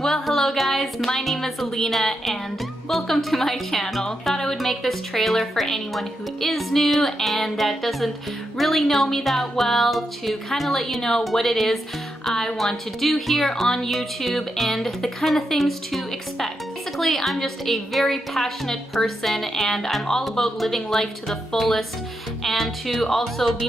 Well, hello guys, my name is Alina and welcome to my channel. Thought I would make this trailer for anyone who is new and that doesn't really know me that well to kind of let you know what it is I want to do here on YouTube and the kind of things to expect. Basically, I'm just a very passionate person and I'm all about living life to the fullest and to also be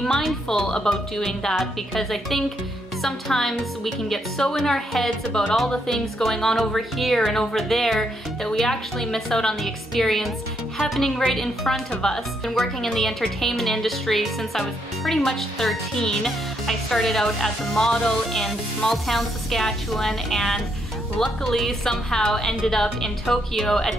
mindful about doing that because I think sometimes we can get so in our heads about all the things going on over here and over there that we actually miss out on the experience happening right in front of us. I've been working in the entertainment industry since I was pretty much 13. I started out as a model in small town Saskatchewan and luckily somehow ended up in Tokyo at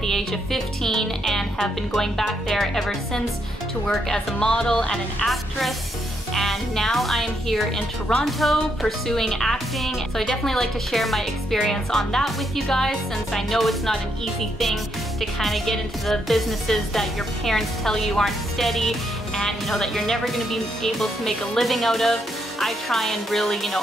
the age of 15 and have been going back there ever since to work as a model and an actress and now I'm here in Toronto pursuing acting. So I definitely like to share my experience on that with you guys since I know it's not an easy thing to kind of get into the businesses that your parents tell you aren't steady and you know that you're never going to be able to make a living out of. I try and really, you know,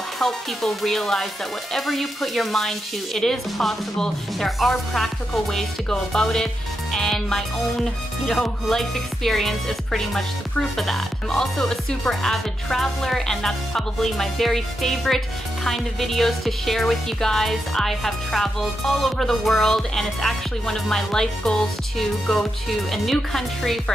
help people realize that whatever you put your mind to, it is possible. There are practical ways to go about it and my own, you know, life experience is pretty much the proof of that. I'm also a super avid traveler and that's probably my very favorite kind of videos to share with you guys. I have traveled all over the world and it's actually one of my life goals to go to a new country for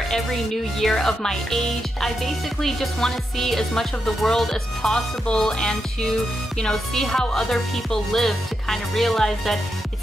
every new year of my age. I basically just want to see as much of the world as possible and to, you know, see how other people live to kind of realize that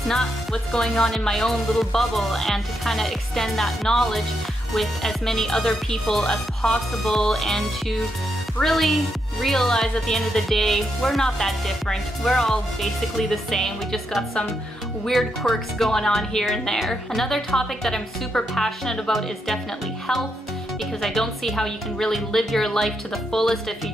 not what's going on in my own little bubble and to kind of extend that knowledge with as many other people as possible and to really realize at the end of the day, we're not that different. We're all basically the same. We just got some weird quirks going on here and there. Another topic that I'm super passionate about is definitely health because I don't see how you can really live your life to the fullest if you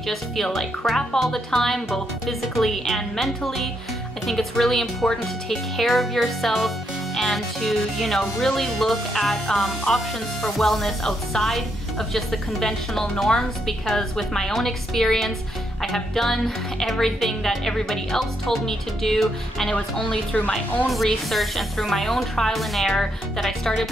just feel like crap all the time, both physically and mentally. I think it's really important to take care of yourself and to, you know, really look at um, options for wellness outside of just the conventional norms because with my own experience, I have done everything that everybody else told me to do and it was only through my own research and through my own trial and error that I started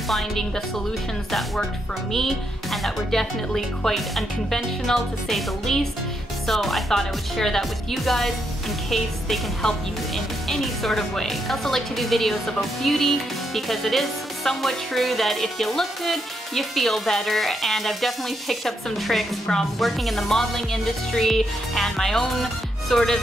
finding the solutions that worked for me and that were definitely quite unconventional to say the least so I thought I would share that with you guys in case they can help you in any sort of way. I also like to do videos about beauty because it is somewhat true that if you look good, you feel better and I've definitely picked up some tricks from working in the modeling industry and my own sort of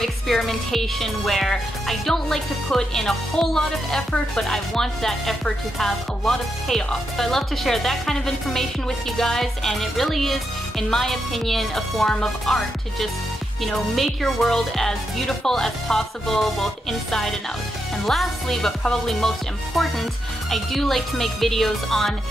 experimentation where I don't like to put in a whole lot of effort, but I want that effort to have a lot of payoff. So I love to share that kind of information with you guys, and it really is, in my opinion, a form of art to just you know, make your world as beautiful as possible, both inside and out. And lastly, but probably most important, I do like to make videos on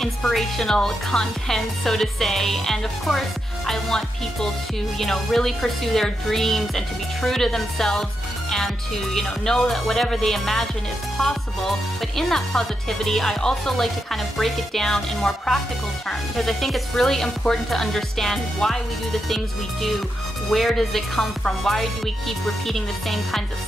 inspirational content, so to say, and of course, I want people to, you know, really pursue their dreams and to be true to themselves and to, you know, know that whatever they imagine is possible. But in that positivity, I also like to kind of break it down in more practical terms because I think it's really important to understand why we do the things we do, where does it come from, why do we keep repeating the same kinds of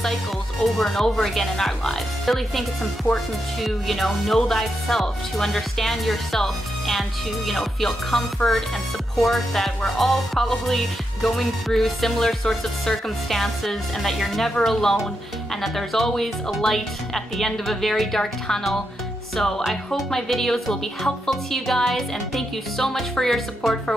cycles over and over again in our lives. I really think it's important to, you know, know thyself, to understand yourself and to, you know, feel comfort and support that we're all probably going through similar sorts of circumstances and that you're never alone and that there's always a light at the end of a very dark tunnel. So I hope my videos will be helpful to you guys and thank you so much for your support for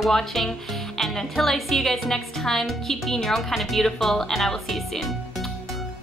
watching. And until I see you guys next time, keep being your own kind of beautiful and I will see you soon.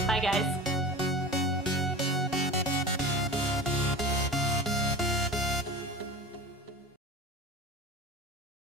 Bye guys.